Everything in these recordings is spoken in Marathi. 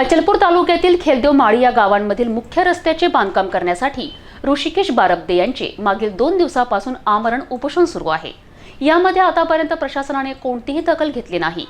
अचलपूर तालुक्यातील खेलदेव माळी या गावांमधील मुख्य रस्त्याचे बांधकाम करण्यासाठी ऋषिकेश बारबदे यांचे मागील दोन दिवसापासून आमरण उपोषण सुरू आहे. यामध्ये आतापर्यंत प्रशासनाने कोणतीही दखल घेतली नाही.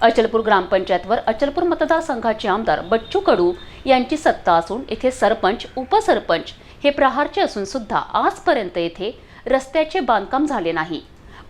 अचलपूर ग्रामपंचायतवर अचलपूर मतदारसंघाचे आमदार बच्चू कडू यांची सत्ता असून येथे सरपंच उपसरपंच हे प्रहारचे असून सुद्धा आजपर्यंत येथे रस्त्याचे बांधकाम झाले नाही.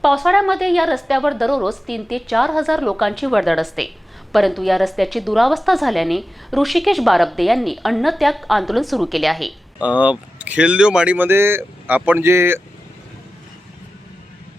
पावसाळ्यामध्ये या रस्त्यावर दररोज तीन ते चार हजार लोकांची वर्दळ असते. परंतु या रस्त्याची दुरावस्था झाल्याने ऋषिकेश बारबदे यांनी अन्नत्याग आंदोलन सुरू केले आहे. अ, खेलदेव माडीमध्ये आपण जे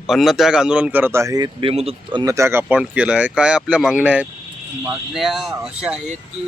अन्नत्याग आंदोलन करत आहेत बेमुदत अन्नत्याग आपण केलं आहे काय आपल्या मागण्या आहेत? मागण्या अशा आहेत की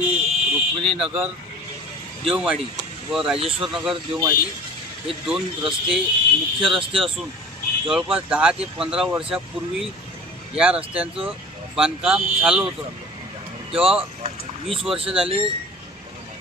रुक्मिणीनगर देवमाडी व राजेश्वर नगर देवमाडी हे दोन रस्ते मुख्य रस्ते असून जवळपास दहा ते पंधरा वर्षापूर्वी या रस्त्यांचं बांधकाम झालं होतं. तेव्हा वीस वर्ष झाले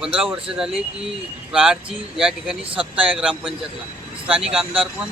पंधरा वर्ष झाले की प्रहारची या ठिकाणी सत्ता आहे ग्रामपंचायतला. स्थानिक आमदार पण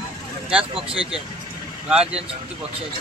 त्याच पक्षाचे आहे प्रहार जनशक्ती पक्षाचे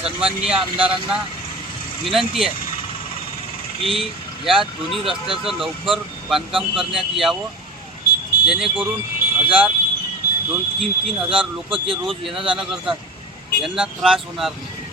सन्माननीय आमदारांना विनंती आहे की या दोन्ही रस्त्याचं लवकर बांधकाम करण्यात यावं. जेणेकरून हजार दोन तीन तीन हजार लोक जे रोज येणं जाणं करतात यांना त्रास होणार नाही.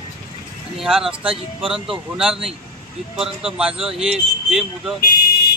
आणि हा रस्ता जिथपर्यंत होणार नाही तिथपर्यंत माझं हे बेमुदत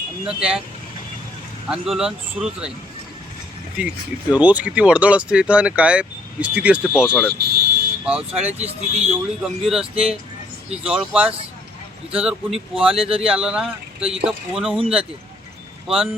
अन्नत्याग आंदोलन सुरूच राहील. किती रोज किती वर्दळ असते इथं आणि काय स्थिती असते पावसाळ्यात? पावसाळ्याची स्थिती एवढी गंभीर असते की जवळपास इथं जर कुणी पोहाले जरी आलं ना तर इथं पोहणं होऊन जाते. पण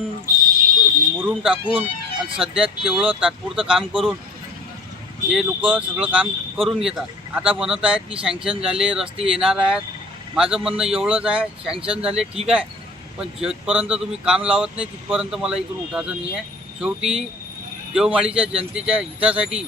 मुरुम टाकून आणि सध्या तेवढं तात्पुरतं काम करून हे लोक सगळं काम करून घेतात. आता म्हणत आहेत की सँक्शन झाले रस्ते येणार आहेत. माझं म्हणणं एवढंच आहे सँक्शन झाले ठीक आहे. पण जिथपर्यंत तुम्ही काम लावत नाही तिथपर्यंत मला इथून उठायचं नाही आहे. शेवटी देवमाळीच्या जनतेच्या हितासाठी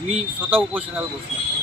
मी स्वतः उपोषणाला बसलो.